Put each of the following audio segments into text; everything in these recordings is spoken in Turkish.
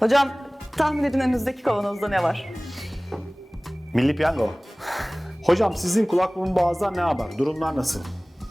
Hocam tahmin edin önünüzdeki kavanozda ne var? Milli Piyango. Hocam sizin kulak burun boğazdan ne haber? Durumlar nasıl?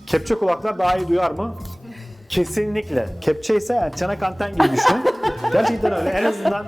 Kepçe kulaklar daha iyi duyar mı? Kesinlikle. Kepçe ise yani çanak anten gibi düşünün. Gerçekten öyle. En azından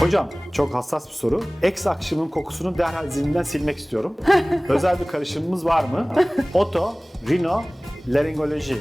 Hocam çok hassas bir soru. X akşımın kokusunu derhal zihninden silmek istiyorum. Özel bir karışımımız var mı? Oto, rino, laringoloji.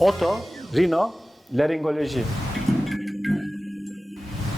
Oto, rino, laringoloji.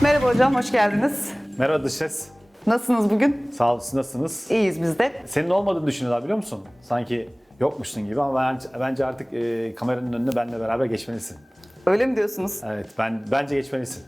Merhaba hocam, hoş geldiniz. Merhaba dış ses. Nasılsınız bugün? Sağ olun, siz nasılsınız? İyiyiz biz de. Senin olmadığını düşünüyorlar biliyor musun? Sanki yokmuşsun gibi ama bence, bence artık e, kameranın önüne benimle beraber geçmelisin. Öyle mi diyorsunuz? Evet, ben bence geçmelisin.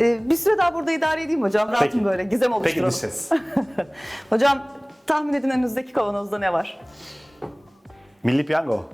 Ee, bir süre daha burada idare edeyim hocam. Rahatım Peki. böyle, gizem Peki oluşturalım. dış ses. Hocam tahmin edin önünüzdeki kavanozda ne var? Milli Piyango.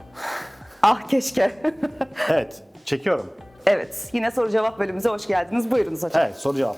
Ah keşke. Evet, çekiyorum. Evet, yine soru cevap bölümümüze hoş geldiniz. Buyurunuz hocam. Evet, soru cevap.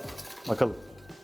Bakalım.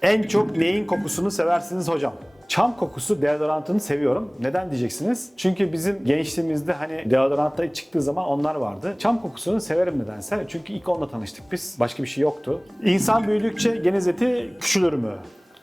En çok neyin kokusunu seversiniz hocam? Çam kokusu deodorantını seviyorum. Neden diyeceksiniz? Çünkü bizim gençliğimizde hani deodorantlar çıktığı zaman onlar vardı. Çam kokusunu severim nedense. Çünkü ilk onunla tanıştık biz. Başka bir şey yoktu. İnsan büyüdükçe geniz eti küçülür mü?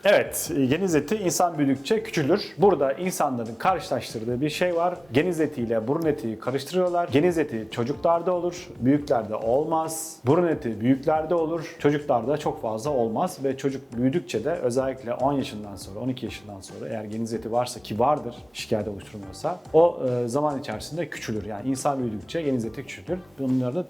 Evet, geniz eti insan büyüdükçe küçülür. Burada insanların karşılaştırdığı bir şey var. Geniz eti ile burun eti karıştırıyorlar. Geniz eti çocuklarda olur, büyüklerde olmaz. Burun eti büyüklerde olur, çocuklarda çok fazla olmaz ve çocuk büyüdükçe de özellikle 10 yaşından sonra, 12 yaşından sonra eğer geniz eti varsa ki vardır, şikayet oluşturmuyorsa o e, zaman içerisinde küçülür. Yani insan büyüdükçe geniz eti küçülür. Bunlarda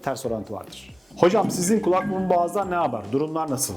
ters orantı vardır. Hocam sizin kulak burun boğazdan ne haber? Durumlar nasıl?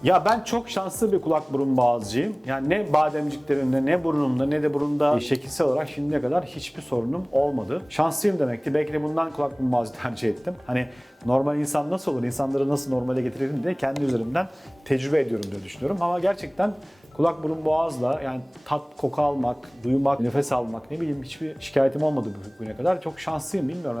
Ya ben çok şanslı bir kulak burun boğazcıyım. Yani ne bademciklerimde, ne burnumda, ne de burunda şekilsel olarak şimdiye kadar hiçbir sorunum olmadı. Şanslıyım demekti. Belki de bundan kulak burun boğazı tercih ettim. Hani normal insan nasıl olur, insanları nasıl normale getirelim diye kendi üzerimden tecrübe ediyorum diye düşünüyorum. Ama gerçekten kulak burun boğazla yani tat, koku almak, duymak, nefes almak ne bileyim hiçbir şikayetim olmadı bu- bugüne kadar. Çok şanslıyım bilmiyorum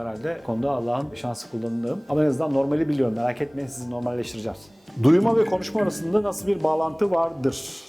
herhalde. Bu konuda Allah'ın şansı kullanılığım. Ama en azından normali biliyorum. Merak etmeyin sizi normalleştireceğiz. Duyma ve konuşma arasında nasıl bir bağlantı vardır?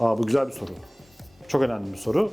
Aa, bu güzel bir soru. Çok önemli bir soru.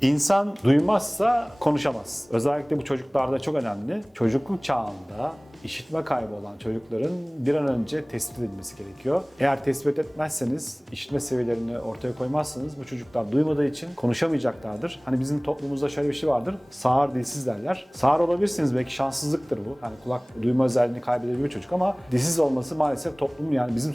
İnsan duymazsa konuşamaz. Özellikle bu çocuklarda çok önemli. Çocukluk çağında işitme kaybı olan çocukların bir an önce tespit edilmesi gerekiyor. Eğer tespit etmezseniz, işitme seviyelerini ortaya koymazsanız bu çocuklar duymadığı için konuşamayacaklardır. Hani bizim toplumumuzda şöyle bir şey vardır. Sağır dilsiz derler. Sağır olabilirsiniz belki şanssızlıktır bu. Hani kulak duyma özelliğini kaybedebilir bir çocuk ama dilsiz olması maalesef toplumun yani bizim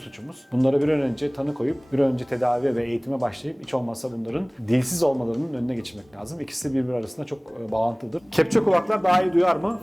suçumuz. Bunlara bir an önce tanı koyup bir an önce tedavi ve eğitime başlayıp hiç olmazsa bunların dilsiz olmalarının önüne geçmek lazım. İkisi birbiri arasında çok e, bağlantılıdır. Kepçe kulaklar daha iyi duyar mı?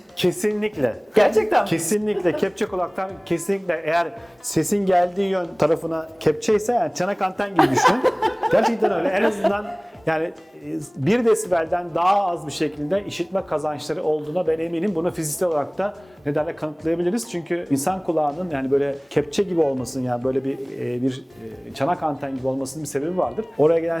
Kesinlikle. Gerçekten mi? Kesinlikle kepçe kulaktan kesinlikle eğer sesin geldiği yön tarafına kepçe ise yani çanak anten gibi düşünün. Gerçekten öyle. En azından yani e, 1 desibelden daha az bir şekilde işitme kazançları olduğuna ben eminim. Bunu fiziksel olarak da nedenle kanıtlayabiliriz. Çünkü insan kulağının yani böyle kepçe gibi olmasının yani böyle bir e, bir e, çanak anten gibi olmasının bir sebebi vardır. Oraya gelen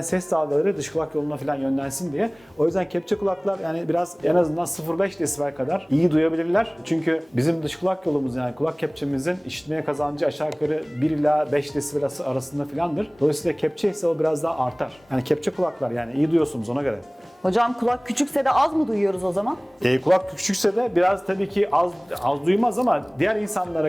ses dalgaları dış kulak yoluna falan yönlensin diye. O yüzden kepçe kulaklar yani biraz en azından 0.5 desibel kadar iyi duyabilirler. Çünkü bizim dış kulak yolumuz yani kulak kepçemizin işitmeye kazancı aşağı yukarı 1 ila 5 desibel arası- arasında filandır. Dolayısıyla kepçe ise o biraz daha artar. Yani kepçe kulaklar yani iyi duyuyorsunuz ona göre. Hocam kulak küçükse de az mı duyuyoruz o zaman? E, kulak küçükse de biraz tabii ki az az duymaz ama diğer insanlara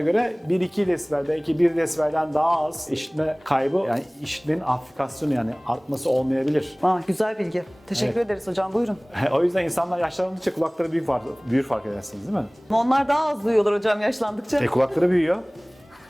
göre 1-2 desibel belki 1 desibelden daha az işitme kaybı yani işitmenin amplifikasyonu yani artması olmayabilir. Aa, güzel bilgi. Teşekkür Evet. ederiz hocam. Buyurun. o yüzden insanlar yaşlandıkça kulakları büyük fark, büyür fark edersiniz değil mi? Onlar daha az duyuyorlar hocam yaşlandıkça. E kulakları büyüyor.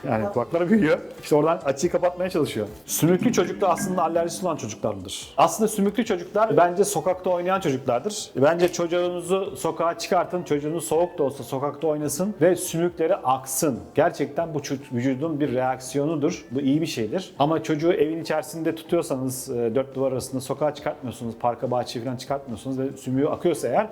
Yani kulakları büyüyor. İşte oradan açıyı kapatmaya çalışıyor. Sümüklü çocuk da aslında alerjisi olan çocuklardır. Aslında sümüklü çocuklar bence sokakta oynayan çocuklardır. Bence çocuğunuzu sokağa çıkartın, çocuğunuz soğuk da olsa sokakta oynasın ve sümükleri aksın. Gerçekten bu vücudun bir reaksiyonudur. Bu iyi bir şeydir. Ama çocuğu evin içerisinde tutuyorsanız e, dört duvar arasında sokağa çıkartmıyorsunuz, parka bahçeye falan çıkartmıyorsunuz ve sümüğü akıyorsa eğer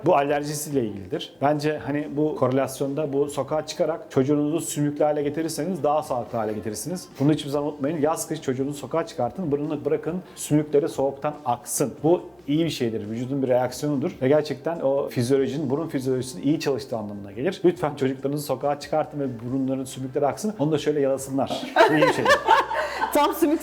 bu alerjisiyle ilgilidir. Bence hani bu korelasyonda bu sokağa çıkarak çocuğunuzu sümüklü hale getirirseniz daha sağlıklı hale getirirsiniz. Bunu hiçbir zaman unutmayın. Yaz kış çocuğunuzu sokağa çıkartın, burnunu bırakın, sümükleri soğuktan aksın. Bu iyi bir şeydir. Vücudun bir reaksiyonudur. Ve gerçekten o fizyolojinin, burun fizyolojisinin iyi çalıştığı anlamına gelir. Lütfen çocuklarınızı sokağa çıkartın ve burunların sümükleri aksın. Onu da şöyle yalasınlar. İyi bir şeydir. Tam sümük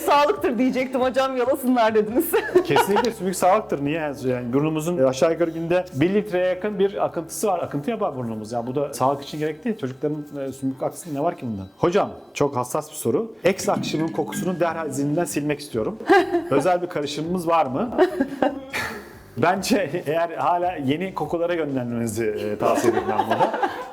sağlıktır diyecektim hocam yalasınlar dediniz. Kesinlikle sümük sağlıktır. Niye? Yani burnumuzun aşağı yukarı günde 1 litreye yakın bir akıntısı var. Akıntı yapar burnumuz. Yani bu da sağlık için gerek değil. Çocukların e, sümük aksın ne var ki bunda? Hocam çok hassas bir soru. Ex akşamın kokusunu derhal zihninden silmek istiyorum. Özel bir karışımımız var mı? Bence eğer hala yeni kokulara yönlenmenizi e, tavsiye ederim ben burada.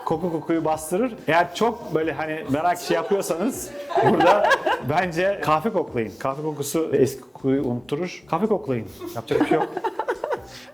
Koku kokuyu bastırır. Eğer çok böyle hani merak şey yapıyorsanız burada bence kahve koklayın. Kahve kokusu eski kokuyu unutturur. Kahve koklayın. Yapacak bir şey yok.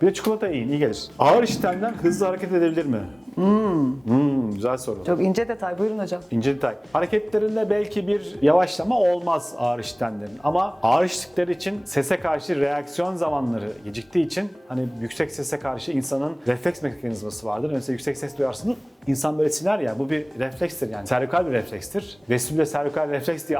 Bir de çikolata yiyin, iyi gelir. Ağır işlemden hızlı hareket edebilir mi? Hmm, güzel soru. Çok ince detay buyurun hocam. İnce detay. Hareketlerinde belki bir yavaşlama olmaz ağır işlemlerin ama ağır işlikleri için sese karşı reaksiyon zamanları geciktiği için hani yüksek sese karşı insanın refleks mekanizması vardır. Mesela yüksek ses duyarsınız insan böyle siner ya bu bir reflekstir yani. Servikal bir reflekstir. Vestibüle servikal refleks diye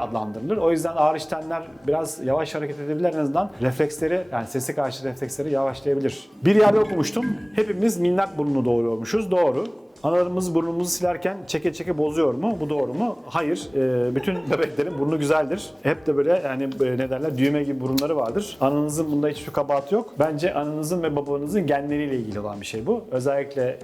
adlandırılır. O yüzden ağır işlemler biraz yavaş hareket edebilir en azından refleksleri yani sese karşı refleksleri yavaşlayabilir. Bir yerde okumuştum. Hepimiz minnak burnunu doğuruyormuşuz. Doğru. Analarımız burnumuzu silerken çeke çeke bozuyor mu? Bu doğru mu? Hayır. Ee, bütün bebeklerin burnu güzeldir. Hep de böyle yani e, ne derler düğme gibi burunları vardır. Ananızın bunda hiçbir kabahati yok. Bence ananızın ve babanızın genleriyle ilgili olan bir şey bu. Özellikle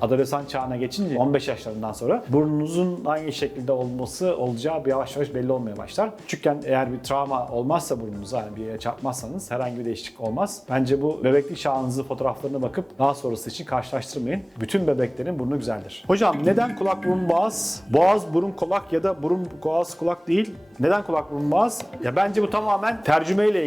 adolesan çağına geçince 15 yaşlarından sonra burnunuzun hangi şekilde olması olacağı bir yavaş yavaş belli olmaya başlar. Küçükken eğer bir travma olmazsa burnunuza yani bir yere çarpmazsanız herhangi bir değişiklik olmaz. Bence bu bebeklik çağınızı fotoğraflarına bakıp daha sonrası için karşılaştırmayın. Bütün bebeklerin burnu güzeldir. Hocam neden kulak burun boğaz? Boğaz burun kulak ya da burun boğaz kulak değil. Neden kulak burun boğaz? Ya bence bu tamamen tercümeyle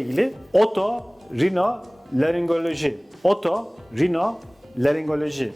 ilgili. Oto, rino, laringoloji. Oto, rino, laringoloji.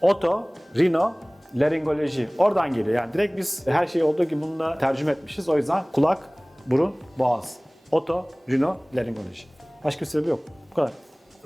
Oto, rino, laringoloji. Oradan geliyor. Yani direkt biz her şeyi olduğu gibi bununla tercüme etmişiz. O yüzden kulak, burun, boğaz. Oto, rino, laringoloji. Başka bir sebebi yok. Bu kadar.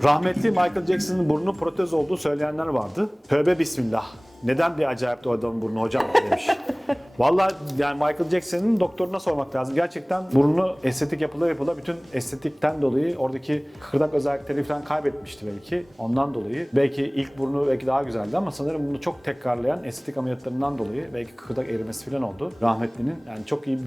Rahmetli Michael Jackson'ın burnu protez olduğu söyleyenler vardı. Tövbe bismillah. Neden bir acayip o adamın burnu hocam demiş. Vallahi yani Michael Jackson'ın doktoruna sormak lazım. Gerçekten burnu estetik yapıla yapıla bütün estetikten dolayı oradaki kıkırdak özellikleri falan kaybetmişti belki. Ondan dolayı. Belki ilk burnu belki daha güzeldi ama sanırım bunu çok tekrarlayan estetik ameliyatlarından dolayı belki kıkırdak erimesi falan oldu. Rahmetlinin yani çok iyi bir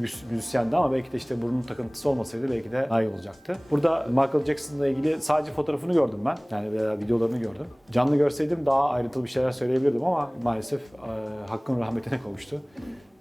müzis- müzisyendi ama belki de işte burnun takıntısı olmasaydı belki de daha iyi olacaktı. Burada Michael Jackson'la ilgili sadece fotoğrafını gördüm ben. Yani veya videolarını gördüm. Canlı görseydim daha ayrıntılı bir şeyler söyleyebilirdim ama maalesef e, hakkın rahmetine kavuştu.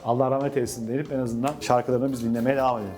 Allah rahmet eylesin deyip en azından şarkılarını biz dinlemeye devam edelim.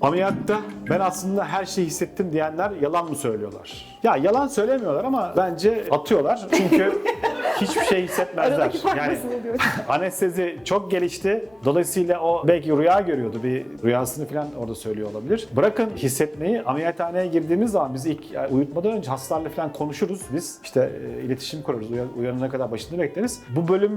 Ameliyatta ben aslında her şeyi hissettim diyenler yalan mı söylüyorlar? Ya yalan söylemiyorlar ama bence atıyorlar. Çünkü hiçbir şey hissetmezler. Aradaki fark Yani nasıl oluyor? anestezi çok gelişti. Dolayısıyla o belki rüya görüyordu. Bir rüyasını falan orada söylüyor olabilir. Bırakın hissetmeyi ameliyathaneye girdiğimiz zaman biz ilk yani uyutmadan önce hastalarla falan konuşuruz. Biz işte e, iletişim kurarız. Uyan- uyanana kadar başında bekleriz. Bu bölümü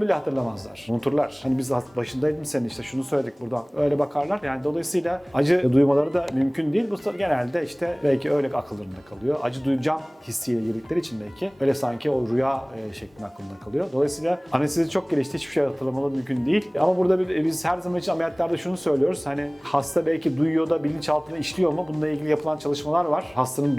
bile hatırlamazlar. Unuturlar. Hani biz başındaydım senin işte şunu söyledik burada. Öyle bakarlar. Yani dolayısıyla acı duymaları da mümkün değil. Bu genelde işte belki öyle akıllarında kalıyor. Acı duyacağım hissiyle girdikleri için belki öyle sanki o rüya e, şeklinde aklında kalıyor. Dolayısıyla anestezi çok gelişti. Hiçbir şey hatırlamaları mümkün değil. Ama burada biz her zaman için ameliyatlarda şunu söylüyoruz. Hani hasta belki duyuyor da bilinçaltına işliyor mu? Bununla ilgili yapılan çalışmalar var. Hastanın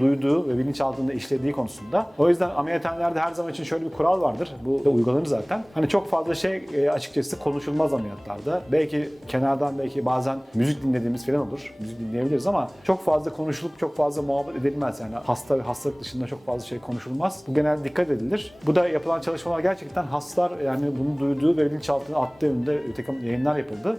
duyduğu ve bilinçaltında işlediği konusunda. O yüzden ameliyathanelerde her zaman için şöyle bir kural vardır. Bu da uygulanır zaten. Hani çok fazla şey e, açıkçası konuşulmaz ameliyatlarda. Belki kenardan belki bazen müzik dinlediğimiz falan olur. Müzik dinleyebiliriz ama çok fazla konuşulup çok fazla muhabbet edilmez. Yani hasta ve hastalık dışında çok fazla şey konuşulmaz. Bu genelde dikkat edilir. Bu da yapılan çalışmalar gerçekten hastalar yani bunu duyduğu ve bilinçaltına attığı yönünde bir takım yayınlar yapıldı.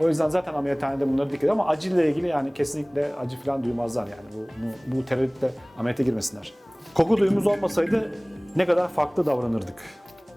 O yüzden zaten ameliyathanede bunları dikkat ediyor ama acıyla ilgili yani kesinlikle acı falan duymazlar yani. Bu, bu, bu tereddütle ameliyata girmesinler. Koku duyumuz olmasaydı ne kadar farklı davranırdık.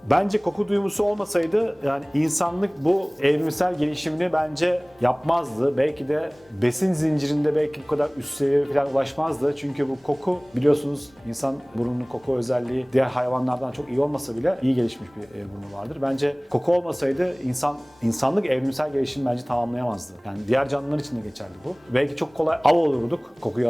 Bence koku duyumusu olmasaydı yani insanlık bu evrimsel gelişimini bence yapmazdı. Belki de besin zincirinde belki bu kadar üst seviyeye falan ulaşmazdı. Çünkü bu koku biliyorsunuz insan burnunun koku özelliği diğer hayvanlardan çok iyi olmasa bile iyi gelişmiş bir e, burnu vardır. Bence koku olmasaydı insan insanlık evrimsel gelişimi bence tamamlayamazdı. Yani diğer canlılar için de geçerli bu. Belki çok kolay av olurduk kokuyu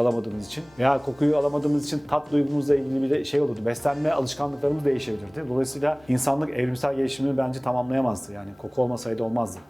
alamadığımız için. Veya kokuyu alamadığımız için tat duygumuzla ilgili bir şey olurdu. Beslenme alışkanlıklarımız değişebilirdi. Dolayısıyla insanlık evrimsel gelişimini bence tamamlayamazdı. Yani koku olmasaydı olmazdı.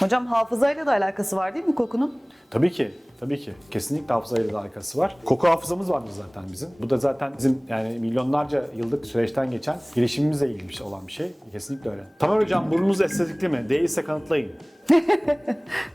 Hocam hafızayla da alakası var değil mi kokunun? Tabii ki. Tabii ki. Kesinlikle hafızayla da alakası var. Koku hafızamız vardır zaten bizim. Bu da zaten bizim yani milyonlarca yıllık süreçten geçen gelişimimizle ilgili şey olan bir şey. Kesinlikle öyle. Tamer Hocam burnunuz estetikli mi? Değilse kanıtlayın.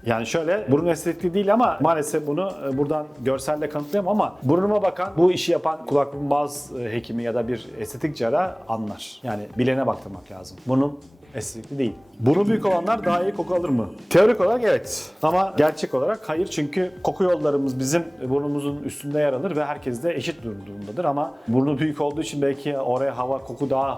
Yani şöyle burun estetikli değil ama maalesef bunu e, buradan görselle kanıtlayamam ama burnuma bakan bu işi yapan kulak burun boğaz hekimi ya da bir estetik cerrah anlar. Yani bilene baktırmak lazım. Burnum estetikli değil. Burnu büyük olanlar daha iyi koku alır mı? Teorik olarak evet. Ama gerçek olarak hayır çünkü koku yollarımız bizim burnumuzun üstünde yer alır ve herkes de eşit dur- durumdadır ama burnu büyük olduğu için belki oraya hava koku daha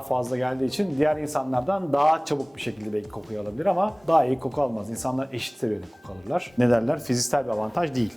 fazla geldiği için diğer insanlardan daha çabuk bir şekilde belki kokuyu alabilir ama daha iyi koku almaz. İnsanlar eşit seviyede koku alırlar. Ne derler? Fiziksel bir avantaj değil.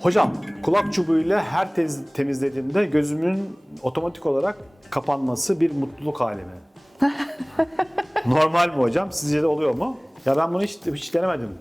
Hocam kulak çubuğuyla her tez- temizlediğimde gözümün otomatik olarak kapanması bir mutluluk hali mi? Normal mi hocam? Sizce de oluyor mu? Ya ben bunu hiç, hiç denemedim.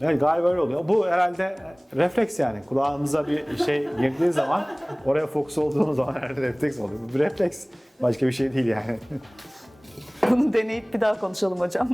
Evet galiba öyle oluyor. Bu herhalde refleks yani. Kulağımıza bir şey girdiği zaman oraya fokus olduğunuz zaman herhalde refleks oluyor. Bu bir refleks. Başka bir şey değil yani. Bunu deneyip bir daha konuşalım hocam.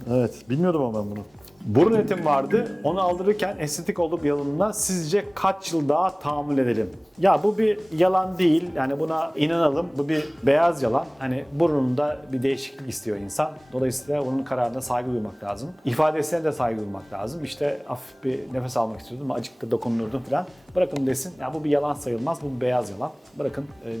Evet, bilmiyordum ama ben bunu. Burun etim vardı. Onu aldırırken estetik olup yalınına sizce kaç yıl daha tahammül edelim? Ya bu bir yalan değil. Yani buna inanalım. Bu bir beyaz yalan. Hani burnunda bir değişiklik istiyor insan. Dolayısıyla onun kararına saygı duymak lazım. İfadesine de saygı duymak lazım. İşte hafif bir nefes almak istiyordum. Acıktı dokunurdum falan. Bırakın desin. Ya bu bir yalan sayılmaz. Bu bir beyaz yalan. Bırakın e,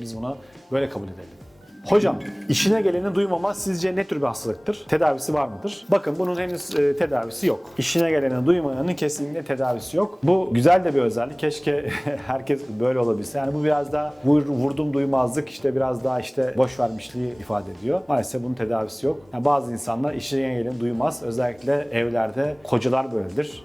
biz bunu böyle kabul edelim. Hocam, işine geleni duymama sizce ne tür bir hastalıktır? Tedavisi var mıdır? Bakın bunun henüz e, tedavisi yok. İşine geleni duymayanın kesinlikle tedavisi yok. Bu güzel de bir özellik. Keşke herkes böyle olabilse. Yani bu biraz daha vur, vurdum duymazlık, işte biraz daha işte boş vermişliği ifade ediyor. Maalesef bunun tedavisi yok. Yani bazı insanlar işine geleni duymaz. Özellikle evlerde kocalar böyledir.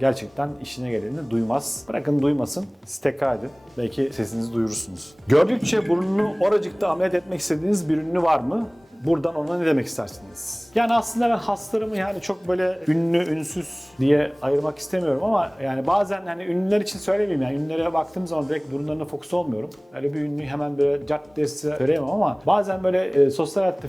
Gerçekten işine geleni duymaz. Bırakın duymasın. Siz tekrar edin. Belki sesinizi duyurursunuz. Gördükçe burnunu oracıkta ameliyat etmek istediğiniz bir ünlü var mı? Buradan ona ne demek istersiniz? Yani aslında ben hastalarımı yani çok böyle ünlü, ünsüz diye ayırmak istemiyorum ama yani bazen hani ünlüler için söylemeyeyim yani ünlülere baktığım zaman direkt burunlarına fokus olmuyorum. Öyle bir ünlü hemen böyle size söyleyemem ama bazen böyle e, sosyal hayatta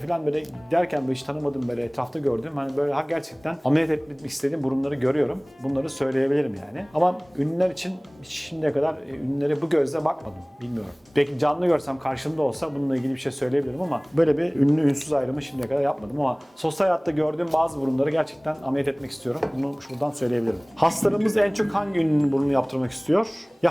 falan böyle derken böyle hiç tanımadığım böyle etrafta gördüğüm hani böyle ha gerçekten ameliyat etmek istediğim burunları görüyorum. Bunları söyleyebilirim yani. Ama ünlüler için şimdiye kadar e, ünlülere bu gözle bakmadım. Bilmiyorum. Belki canlı görsem karşımda olsa bununla ilgili bir şey söyleyebilirim ama böyle bir ünlü ünsüz ayrımı şimdiye kadar yapmadım ama sosyal hayatta gördüğüm bazı burunları gerçekten ameliyat etmek istiyorum. Bunu şuradan söyleyebilirim. Hastalarımız en çok hangi ünlünün burnunu yaptırmak istiyor? Ya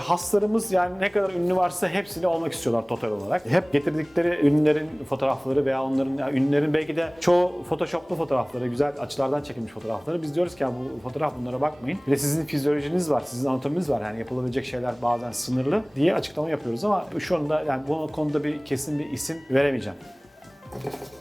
hastalarımız yani ne kadar ünlü varsa hepsini olmak istiyorlar total olarak. Hep getirdikleri ünlülerin fotoğrafları veya onların yani ünlülerin belki de çoğu photoshoplu fotoğrafları, güzel açılardan çekilmiş fotoğrafları. Biz diyoruz ki ya bu fotoğraf bunlara bakmayın. Bir de sizin fizyolojiniz var, sizin anatominiz var. Yani yapılabilecek şeyler bazen sınırlı diye açıklama yapıyoruz ama şu anda yani bu konuda bir kesin bir isim veremeyeceğim.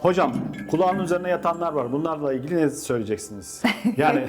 Hocam kulağın üzerine yatanlar var. Bunlarla ilgili ne söyleyeceksiniz? Yani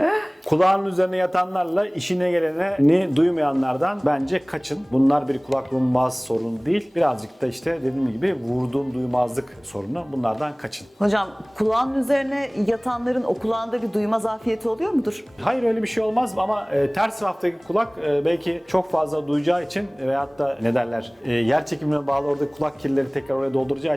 kulağın üzerine yatanlarla işine geleni duymayanlardan bence kaçın. Bunlar bir kulak boğaz sorunu değil. Birazcık da işte dediğim gibi vurduğum duymazlık sorunu. Bunlardan kaçın. Hocam kulağın üzerine yatanların o kulağında bir duyma zafiyeti oluyor mudur? Hayır öyle bir şey olmaz ama e, ters taraftaki kulak e, belki çok fazla duyacağı için veyahut da ne derler e, yer çekimine bağlı orada kulak kirleri tekrar oraya dolduracağı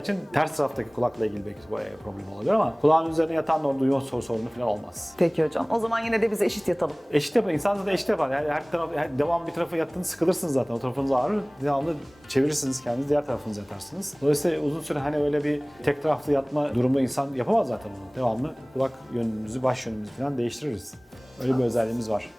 için ters taraftaki kulakla ilgili belki bu problem olabilir ama kulağın üzerine yatan orada duyma sor- sorunu falan olmaz. Peki hocam. O zaman yine de biz eşit yatalım. Eşit yapar. İnsan zaten eşit yapar. Yani her taraf, her, devam bir tarafa yattığınız sıkılırsınız zaten. O tarafınız ağrır. Devamlı çevirirsiniz kendinizi diğer tarafınıza yatarsınız. Dolayısıyla uzun süre hani öyle bir tek taraflı yatma durumu insan yapamaz zaten onu. Devamlı kulak yönümüzü, baş yönümüzü falan değiştiririz. Öyle bir özelliğimiz var.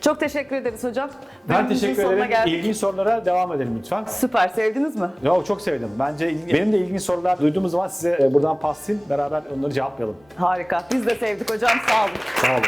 Çok teşekkür ederiz hocam. Ben Bölümümüzün teşekkür ederim. geldik. İlginç sorulara devam edelim lütfen. Süper. Sevdiniz mi? Ya çok sevdim. Bence benim de ilginç sorular duyduğumuz zaman size e, buradan paslayayım. Beraber onları cevaplayalım. Harika. Biz de sevdik hocam. Sağ olun. Sağ olun.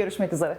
Görüşmek üzere.